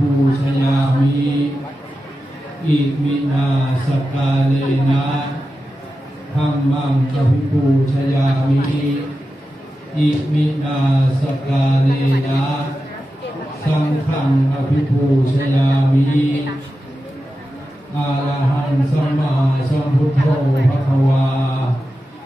ปูชยามิอิมินาสกาเลนะธรรมังอภิปูชยามิอิมินาสกาเลนะสังฆังอภิปูชยามิอาระหังสัมมาสัมพุทโธภควา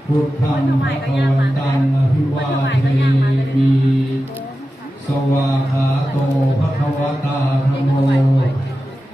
พุทธังภควันตังอภิวาเทมิสวาขาโตภควตาธรรมโม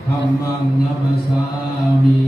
ธรร มังนมสสามิ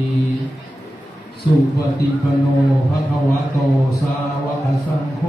สุปฏิปโนภควะโตสาวกสังโฆ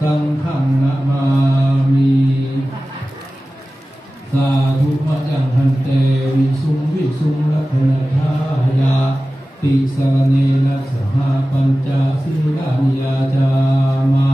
สังฆังนามามิสาธุมะยังพันเตวิสุงวิสุงลักขณทายาติสรเนนะสหปัญจศีลานิยาจามา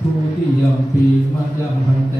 ทุติยมปีมะยังพันเต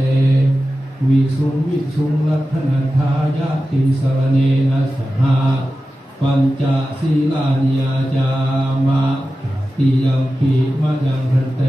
วิสุงวิสุงลักขณทายาติสรเนนะสหปัญจศีลานิยาจามาติยมปีมะยังพันเต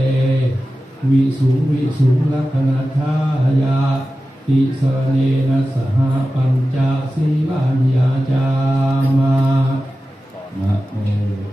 วิสุงวิสุงลักขณทายาติสรเนนะสหปัญจศีลานิยาจามานะโม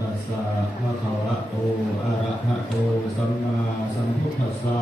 ตัสสะภะคะวะโตอะระหะโตสัมมาสัมพุทธัสสะ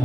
โม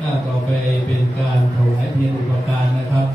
หน้าต่อ ไปเป็นการถวายเทียนอุปการนะครับ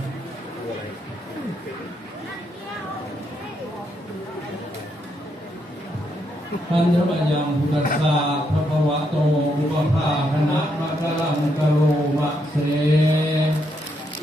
ท่านยมยังพุทธสสะพระภวะโตอุปภาคณะมะกะลังกะโลมะเส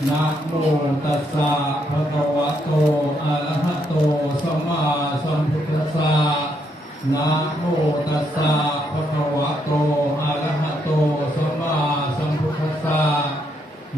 นะโมตัสสะภะคะวะโตอะระหะโตสัมมาสัมพุทธัสสะนะโมตัสสะภะคะวะโตอะระหะโตสัม สะ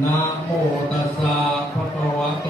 นะโมตัสสะภะคะวะโต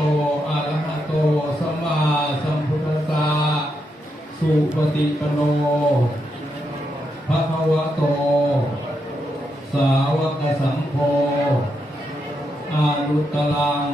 อะระหะโตสัมมาสัมพุทธัสสะสุปฏิปโนภะคะวะโต สาวกสังโฆอานุตตัง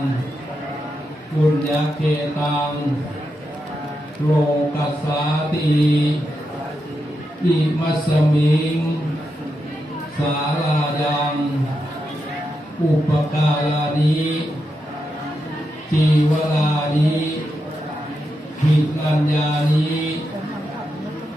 บุญญาเกตังโลกัสสาติอิมัสมิงสาลายัง อุปการานิจีวรานิหิรัญญานิ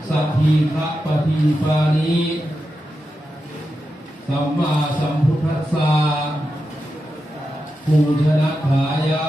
สัพพีฆะปฏิปานิสัมมาสัมพุทธัสสะภูชนะขายะ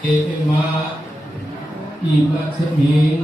เอมะอิมัสมิง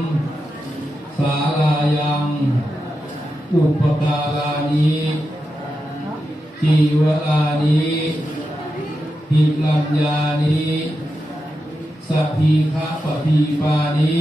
สาลายัง อุปการานิ จีวรานิหิรัญญานิสัพพีฆะปฏิปานิ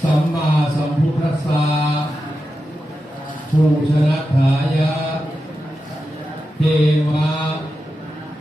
สัมมาสัมพุทธัสสะภูชนะขายะเทวะ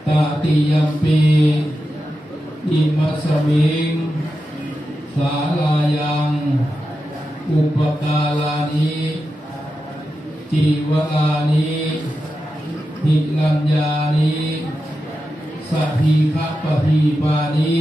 ตติยัมปีอิมัสมิง สาลายัง อุปการานิ จีวานิหิรัญญานิสัพพีฆะปฏิปานิ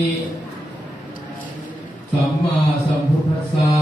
สัมมาสัมพุทธัสสะ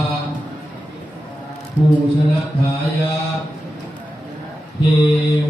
ภูชนะขายะเท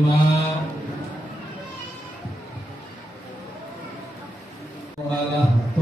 มะอะระหะโต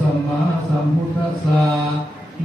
สัมมาสัมพุทธัสสะ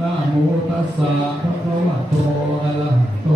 นะโมตัสสะภะคะวะโตอะระหะโต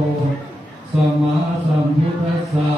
สัมมาสัมพุทธัสสะ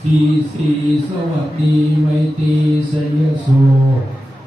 สีสีสวัสดีไมตีสยโส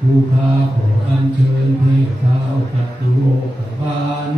ผู้ข้าขออัญเชิญเทพเท้ากัตุโลกบาล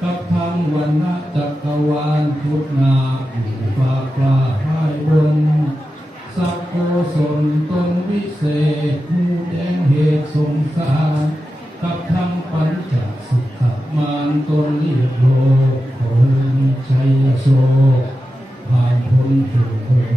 กับทั้งวันณะจักรวาลพุทธนาม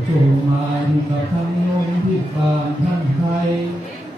โหโจมมานกับทั้งโน้มที่ปานทั้งไทย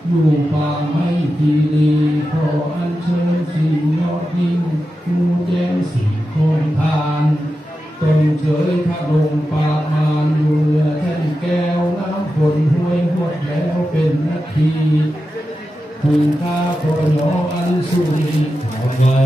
อยู่ป่าไม่กีรีขออัญเชิญสิ่งยอดยิ่งมูแจ้งสิ่งโคงทานตรงเฉยทะลงปากมานอยู่เรือแท่นแก้วน้ำฝนห้วยหดแล้วเป็นนาทีภูข้าพอยออันสุรีเอไว้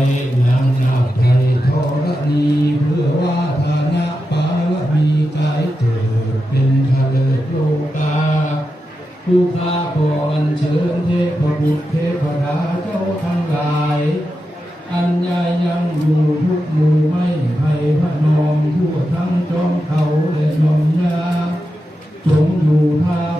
นาง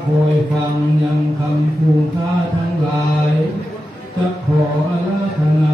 คอยฟังยังคำฟูงค้าทั้งหลายจะขออาราธนา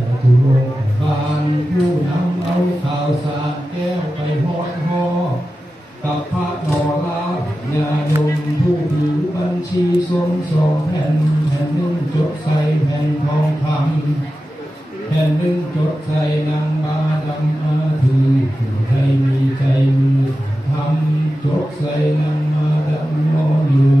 ส่นางบาดำอาถือผู้ใดมีใจมือทำจดใส่นางมาดำนอนอยู่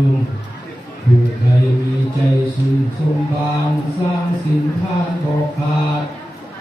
ผู้ใดมีใจสูงสมบานสร้างสินทานบอกขาด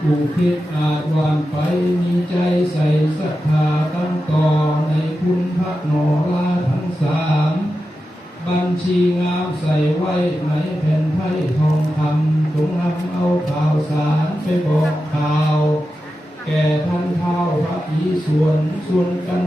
อุทิศอาจวานไปมีใจใส่ศรัทธาตั้งต่อในคุณพระนอลาทั้งสามบัญชีงามใส่ไว้ในแผ่นไพ่ทองคำจงนำเอาข่าวสารไปบอก ท่านเท้าพระอีส่วนส่วนกัน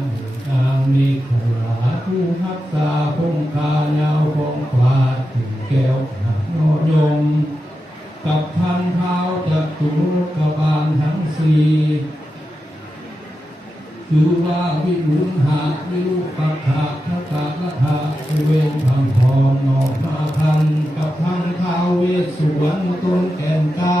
พังพรนอกมาทันกับทางท้าเวสสุวรรณต้นแก่นกา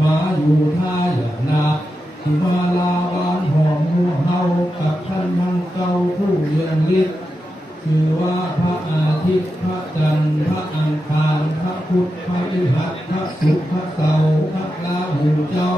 มาอยู่ท่าอย่างนาที่มาลาวานหอมหัวเฮากับท่านมังเก่าผู้เยือนฤทธิ์คือว่าพระอาทิตย์พระจันทร์พระอังคารพระพุธพระฤหัสพระศุกร์พระเสาร์พระลาหูเจ้า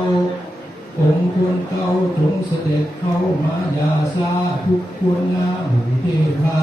องค์ควรเก่าจงเสด็จเข้ามายาซาทุกควรนาหูเทพา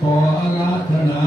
ขออาราธนา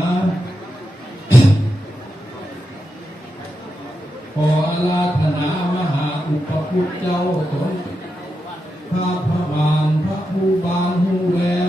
ขออาราธนามหาอุปคุตเจ้าตนพระพระบางพระภูบางหูแวว